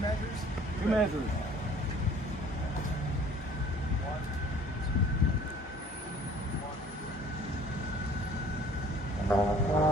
measures? Two measures. One.